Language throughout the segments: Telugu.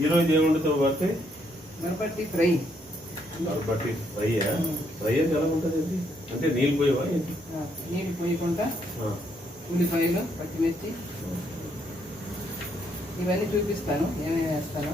ఈ రోజు ఏముండుతావు బట్టి మిరపట్టి ఫ్రై. బట్టి ఫ్రై ఫ్రై ఎలా ఉంటుంది అది అంటే నీళ్ళు పోయేవా నీళ్ళు పోయకుండా. ఉల్లిపాయలు పచ్చిమిర్చి. ఇవన్నీ చూపిస్తాను ఏమేమి వేస్తాను.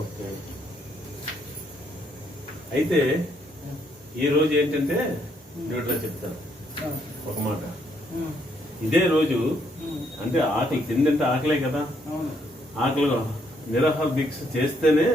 ఓకే. అయితే ఈ రోజు ఏంటంటే న్యూట్రల్ చెప్తాను. ఒక మాట. ఇదే రోజు అంటే ఆకలి తిందంటే ఆకలే కదా? ఆకలి నిరాహార దీక్ష చేస్తేనే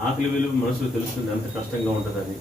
ఆకలి విలువ మనసులో తెలుస్తుంది. ఎంత కష్టంగా ఉంటుందని.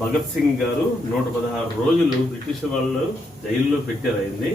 భగత్ సింగ్ గారు నూట పదహారు రోజులు బ్రిటిష్ వాళ్ళు జైల్లో పెట్టారు ఆయన్ని.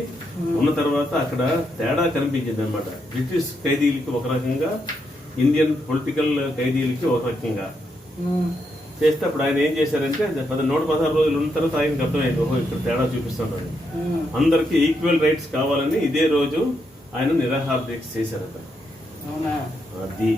ఉన్న తర్వాత అక్కడ తేడా కనిపించింది అనమాట బ్రిటిష్ ఖైదీలకి ఒక రకంగా ఇండియన్ పొలిటికల్ ఖైదీలకి ఒక రకంగా. చేస్తే అప్పుడు ఆయన ఏం చేశారంటే పద నూట పదహారు రోజులు ఉన్న తర్వాత ఆయనకి అర్థమైంది ఓహో ఇక్కడ తేడా చూపిస్తున్నాడు ఉమ్, అందరికి ఈక్వల్ రైట్స్ కావాలని ఇదే రోజు ఆయన నిరాహార దీక్ష చేశారట. అది.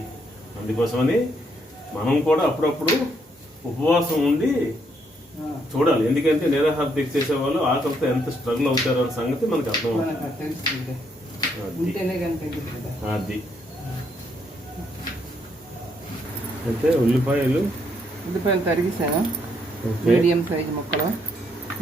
అందుకోసమని మనం కూడా అప్పుడప్పుడు ఉపవాసం ఉండి చూడాలి. ఎందుకంటే నిరాహార దీక్ష చేసే వాళ్ళు ఆకలితో ఎంత స్ట్రగుల్ అవుతారో అనే సంగతి మనకు అర్థం అది అది. అయితే ఉల్లిపాయలు. ఉల్లిపాయలు తరిగిసాను మీడియం సైజు ముక్కలు.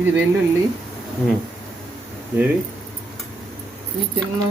ఇది వెల్లుల్లి. ఏవి? ఈ చిన్న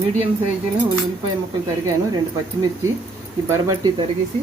మీడియం సైజులో ఉల్లిపాయ ముక్కలు తరిగాను రెండు పచ్చిమిర్చి ఈ బరబట్టి తరిగేసి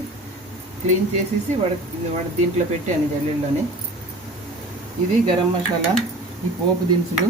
క్లీన్ చేసేసి వాడ వాడ దీంట్లో పెట్టాను జల్లెల్లోనే. ఇది గరం మసాలా ఈ పోపు దినుసులు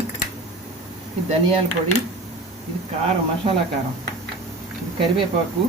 ఇది ధనియాల పొడి ఇది కారం మసాలా కారం ఇది కరివేపాకు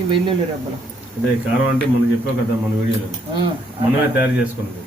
ఈ వెల్లుల్లి రబ్బలు. అదే కారం అంటే మనం చెప్పాం కదా మన వీడియోలో. మనమే తయారు చేసుకున్నది.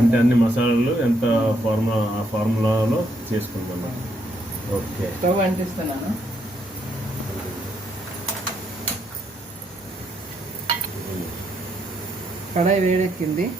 అంటే అన్ని మసాలాలు ఎంత ఫార్ములా ఆ ఫార్ములాలో చేసుకుంటాం. ఓకే. స్టవ్ అంటిస్తున్నాను. కడాయి వేడెక్కింది.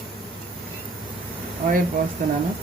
ఆయిల్ పోస్తున్నాను.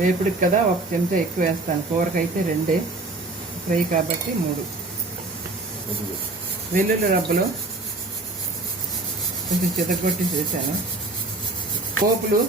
వేపుడికి కదా ఒక చెంచా ఎక్కువ వేస్తాను. కూరకైతే రెండే. ఫ్రై కాబట్టి మూడు. వెల్లుల్లి రబ్బలు కొంచెం చితగొట్టి చేశాను. పోపులు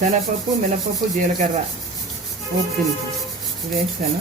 శనగపప్పు మినపప్పు జీలకర్ర. పోపు దినుసు వేస్తాను.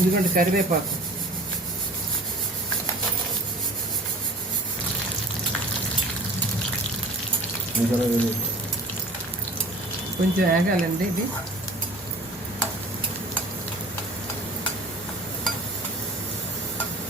ఇదిగోండి కరివేపాకు. కొంచెం వేగాలండి ఇది.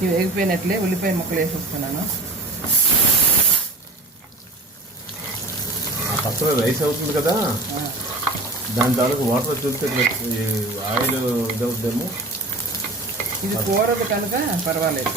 ఇవి వేగిపోయినట్లే ఉల్లిపాయ ముక్కలు వేసేస్తున్నాను పక్కన రైస్ అవుతుంది కదా. దాని తాలూకు వాటర్ చూస్తే ఆయిల్ ఇదవుద్దేమో. ఇది కూరలు కనుక పర్వాలేదు.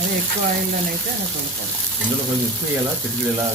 అది ఎక్కువ నాకు ఉడకదు ఇందులో కొంచెం ఉప్పు వేయాలా? చిటికి ఎలా?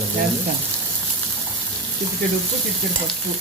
చిటికెడు ఉప్పు చిటికెడు పసుపు.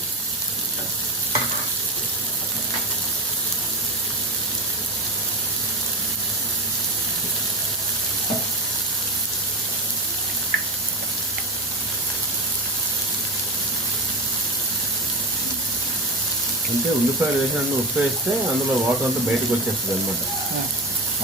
అంటే ఉల్లిపాయలు వేసినట్టు ఉప్పు వేస్తే అందులో వాటర్ అంతా బయటకు వచ్చేస్తుంది అనమాట ఆ,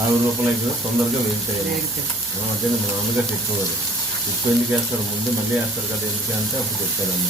ఆవిరి రూపాయలకి తొందరగా వేస్తాయి వేగితే. అదే మన అందుగా చెప్పుకోవాలి ఉప్పు ఎందుకు వేస్తారు? ముందు మళ్ళీ వేస్తారు కదా ఎందుకు అంటే అప్పుడు చెప్తారమ్మ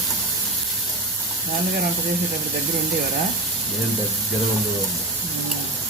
నాన్నగారు వంట చేసేటప్పుడు దగ్గర ఉండేవారా? నేను దగ్గర ఉండు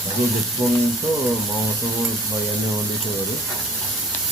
చదువు చెప్పుకుంటూ మాంసం అవన్నీ వండించేవారు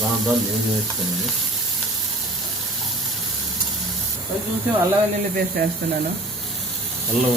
రాను రాను నేను నేర్చుకున్నాను. కొంచెం అల్లం వెల్లుల్లి పేస్ట్ వేస్తున్నాను అల్లం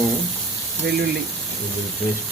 వెల్లుల్లి. వెల్లుల్లి పేస్ట్.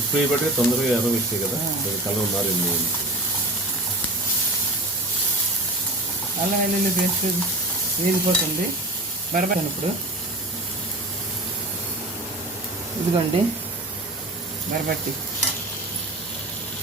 ఉప్పు వేయబట్టి తొందరగా ఎర్ర వస్తాయి కదా కలర్ మారింది. అల్లం వెల్లుల్లి పేస్ట్ వేగిపోతుంది. బరబట్టాను ఇప్పుడు. ఇదిగోండి బరబట్టి.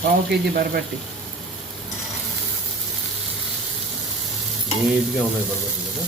పావు కేజీ బరబట్టి. నీట్గా ఉన్నాయి పర్లేదు కదా?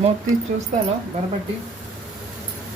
మొత్తం చూస్తాను బరబట్టి.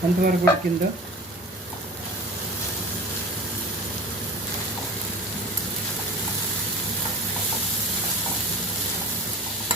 ఎంతవరకు ఉడికిందో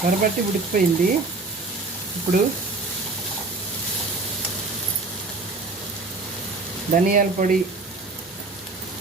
బరబట్టి ఉడికిపోయింది. ఇప్పుడు ధనియాల పొడి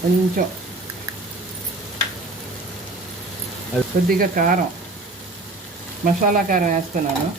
కొంచెం. కొద్దిగా కారం. మసాలా కారం వేస్తున్నాను.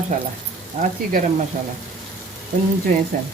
మసాలా. ఆచి గరం మసాలా. కొంచెం వేసాను.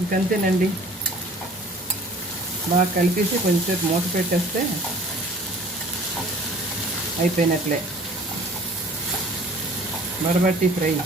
ఇంకంతేనండి. బాగా కలిపేసి కొంచెంసేపు మూత పెట్టేస్తే అయిపోయినట్లే. బరబట్టి ఫ్రై.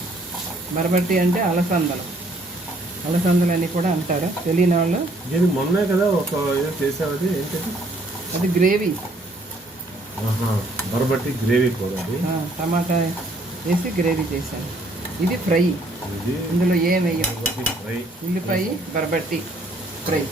బరబట్టి అంటే అలసందలు అలసందలు అని కూడా అంటారు. తెలియని వాళ్ళు. నేను మొన్నే కదా ఒక ఏదో చేసావది ఏంటది? అది గ్రేవీ. బరబట్టి గ్రేవీ కూడా అది. టమాటా వేసి గ్రేవీ చేశాను ఇది ఫ్రై. ఇది ఇందులో ఏం వేయం ఉల్లిపాయ బరబట్టి ఫ్రై.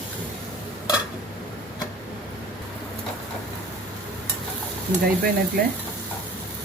ఇంకా అయిపోయినట్లే.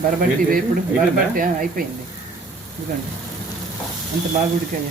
బరబట్టి? వేపుడు? బరబట్టి అయిపోయింది. ఇదిగోండి. అంత బాగా ఉడికాయ?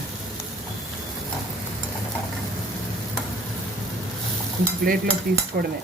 ప్లేట్లో తీసుకోవడమే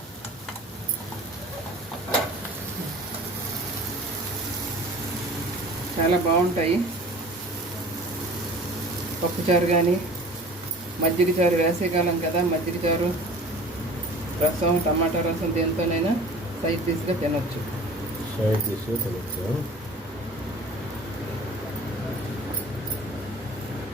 చాలా బాగుంటాయి. పప్పుచారు కానీ మజ్జిగ చారు వేసేకాలం కదా మజ్జిగ చారు రసం టమాటా రసం దేంతోనైనా సైడ్ డిష్గా తినొచ్చు. సైడ్ డిష్ తినచ్చు.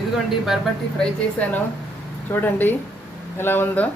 ఇదిగోండి బర్బట్టి ఫ్రై చేశాను. చూడండి ఎలా ఉందో.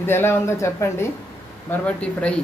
ఇది ఎలా ఉందో చెప్పండి. బర్బట్టి ఫ్రై.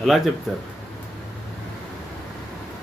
ఎలా చెప్తారు?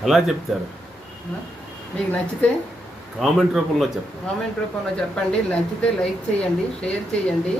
ఎలా చెప్తారు? మీకు నచ్చితే కామెంట్ రూపంలో చెప్పండి. కామెంట్ రూపంలో చెప్పండి. నచ్చితే లైక్ చేయండి షేర్ చేయండి.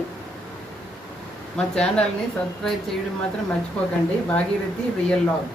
మా ఛానల్ని సబ్స్క్రైబ్ చేయడం మాత్రం మర్చిపోకండి. Bhagirathi real log.